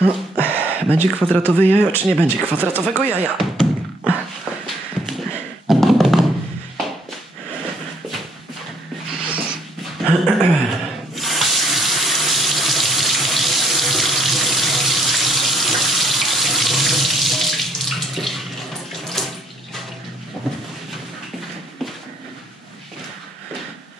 No, będzie kwadratowe jajo, czy nie będzie kwadratowego jaja?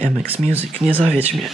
MX Music, nie zawiedź mnie.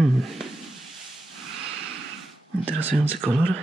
Hmm. Interesujący kolor.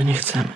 Tutaj nie chcemy.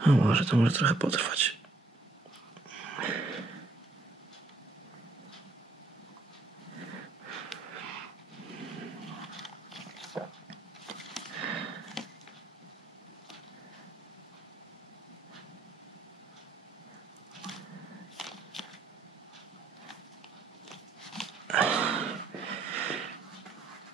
A może to może trochę potrwać.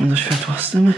Weźmy do światła z tym.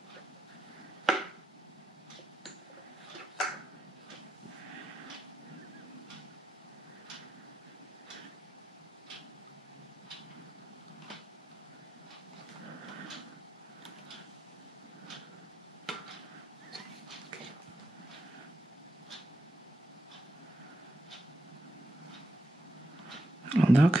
Wygląda ok.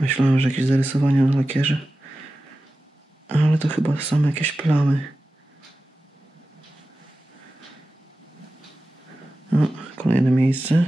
Myślałem, że jakieś zarysowania na lakierze. Ale to chyba są jakieś plamy. O, kolejne miejsce.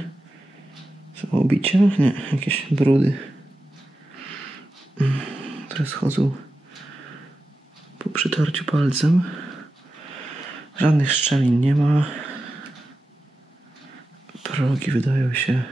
Co obicie? Nie, jakieś brudy. Mm, Które schodzą po przytarciu palcem. Żadnych szczelin nie ma. Progi wydają się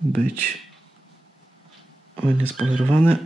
być ładnie spolerowane.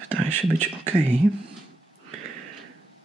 Wydaje się być ok.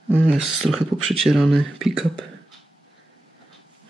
Mm, jest trochę poprzecierany pick-up.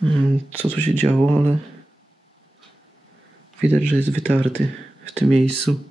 Mm, co tu się działo, ale widać, że jest wytarty w tym miejscu.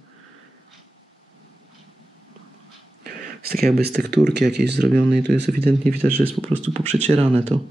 Jest tak jakby z tekturki jakiejś zrobionej, to jest ewidentnie widać, że jest po prostu poprzecierane to.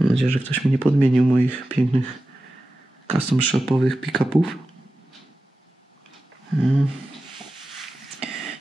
Mam nadzieję, że ktoś mi nie podmienił moich pięknych custom shopowych pick-upów. Mm.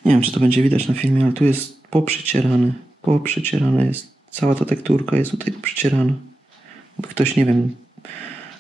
Nie wiem, czy to będzie widać na filmie, ale tu jest poprzycierane. Poprzycierane jest. Cała ta tekturka jest tutaj poprzycierana. Ktoś, nie wiem,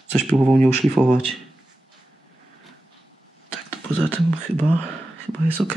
coś próbował nie uszlifować. Tak, to poza tym chyba, chyba jest ok.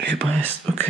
Chyba jest ok.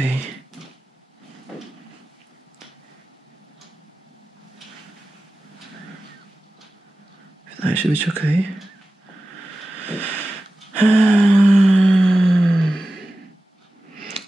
Wydaje się być ok.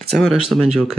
Cała reszta będzie ok.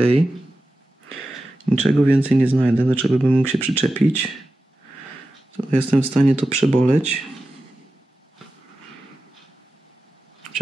Niczego więcej nie znajdę, do czego bym mógł się przyczepić. To jestem w stanie to przeboleć.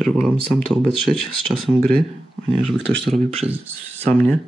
Wolę sam to obetrzeć z czasem gry, a nie żeby ktoś to robił przez, za mnie.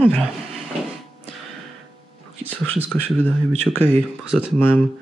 Dobra. Póki co wszystko się wydaje być ok. Poza tym mam,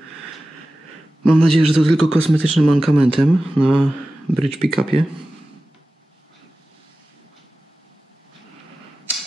mam nadzieję, że to tylko kosmetycznym mankamentem na bridge pickupie.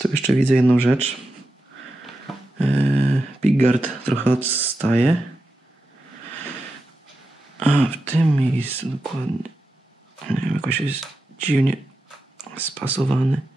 Tu jeszcze widzę jedną rzecz. Eee, trochę odstaje. A, w tym miejscu dokładnie. Nie wiem, jakoś jest dziwnie spasowany.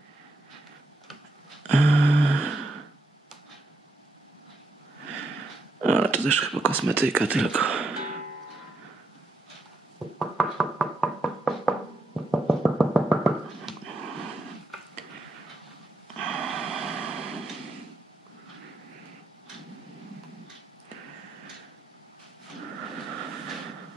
Ale to też chyba kosmetyka tylko.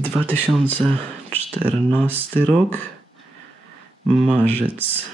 2014 rok, marzec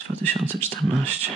2014.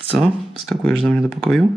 Co? Skakujesz do mnie do pokoju?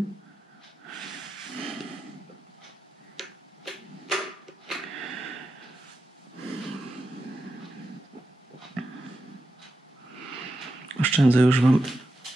Oszczędzę już wam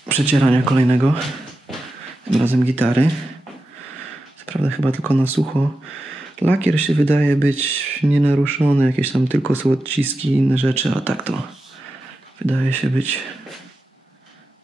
przecierania kolejnego. Tym razem gitary. Co prawda chyba tylko na sucho. Lakier się wydaje być nienaruszony, jakieś tam tylko są odciski i inne rzeczy, a tak to wydaje się być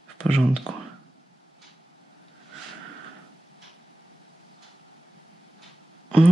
w porządku.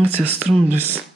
Akcja strun jest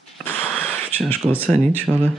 ciężko ocenić, ale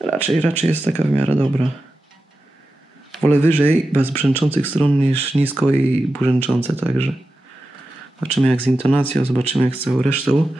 raczej, raczej jest taka w miarę dobra. Wolę wyżej, bez brzęczących stron, niż nisko i brzęczące także. Zobaczymy jak z intonacją, zobaczymy jak z całą resztą.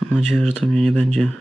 Mam nadzieję, że to mnie nie będzie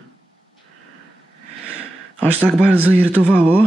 aż tak bardzo irytowało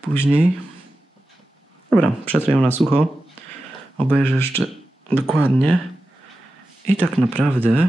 później. Dobra, przetrę ją na sucho. Obejrzę jeszcze dokładnie. I tak naprawdę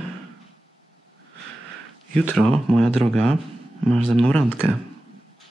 jutro, moja droga, masz ze mną randkę.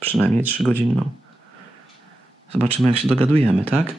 Przynajmniej trzygodzinną. Zobaczymy, jak się dogadujemy, tak?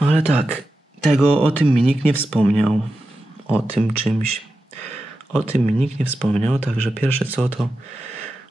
Ale tego o tym mi nikt nie wspomniał. O tym czymś. O tym mi nikt nie wspomniał, także pierwsze co to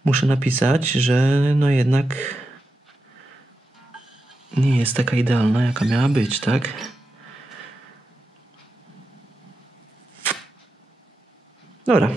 muszę napisać, że no jednak nie jest taka idealna, jaka miała być, tak? Dobra,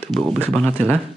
to byłoby chyba na tyle.